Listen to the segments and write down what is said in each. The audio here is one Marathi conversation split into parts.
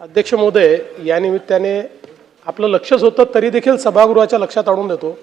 अध्यक्ष महोदय या निमित्ताने आपलं लक्षच होतं तरी देखील सभागृहाच्या लक्षात आणून देतो.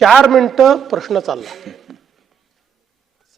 चार मिनटं प्रश्न चालला.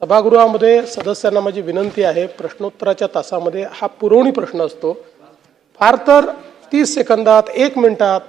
सभागृहामध्ये सदस्यांना माझी विनंती आहे प्रश्नोत्तराच्या तासामध्ये हा पुरवणी प्रश्न असतो. फार तर तीस सेकंदात एक मिनिटात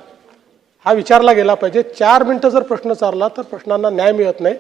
हा विचारला गेला पाहिजे. चार मिनटं जर प्रश्न चालला तर प्रश्नांना न्याय मिळत नाही.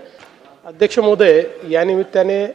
अध्यक्ष महोदय या निमित्ताने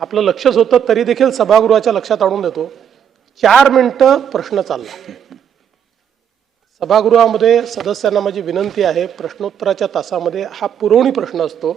आपलं लक्षच होतं तरी देखील सभागृहाच्या लक्षात आणून देतो. चार मिनिटं प्रश्न चालला. सभागृहामध्ये सदस्यांना माझी विनंती आहे प्रश्नोत्तराच्या तासामध्ये हा पुरवणी प्रश्न असतो.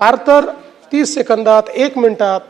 फार तर तीस सेकंदात एक मिनिटात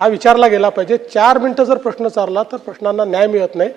हा विचारला गेला पाहिजे. चार मिनटं जर प्रश्न चालला तर प्रश्नांना न्याय मिळत नाही.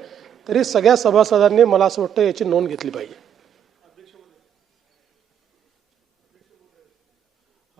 तरी सगळ्या सभासदांनी मला असं वाटतं याची नोंद घेतली पाहिजे.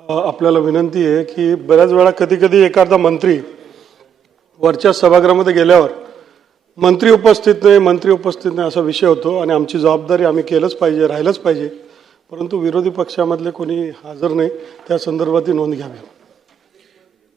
आपल्याला विनंती आहे की बऱ्याच वेळा कधी कधी एखादा मंत्री वरच्या सभागृहामध्ये गेल्यावर मंत्री उपस्थित नाही मंत्री उपस्थित नाही असा विषय होतो आणि आमची जबाबदारी आम्ही केलंच पाहिजे राहिलंच पाहिजे. परंतु विरोधी पक्षामधले कोणी हजर नाही त्या संदर्भात नोंद घ्यावी.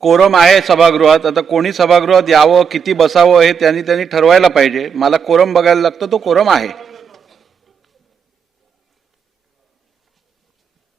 कोरम आहे सभागृहात आता कोणी सभागृहात यावं किती बसावं हे त्यांनी त्यांनी ठरवायला पाहिजे. मला कोरम बघायला लागतं तो कोरम आहे.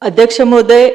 अध्यक्ष महोदय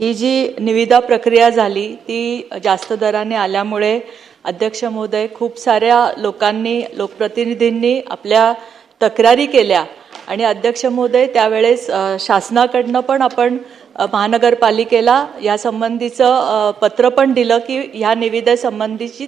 ही जी निविदा प्रक्रिया झाली ती जास्त दराने आल्यामुळे अध्यक्ष महोदय खूप साऱ्या लोकांनी लोकप्रतिनिधींनी आपल्या तक्रारी केल्या आणि अध्यक्ष महोदय त्यावेळेस शासनाकडनं पण आपण महानगरपालिकेला या संबंधीचं पत्र पण दिलं की ह्या निविदेसंबंधीची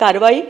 कारवाई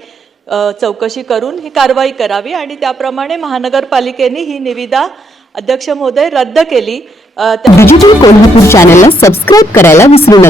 चौकशी करून ही कारवाई करावी आणि त्याप्रमाणे महानगरपालिकेने ही निविदा अध्यक्ष महोदय रद्द केली. डिजिटल कोल्हापूर चॅनलला सबस्क्राईब करायला विसरू नका.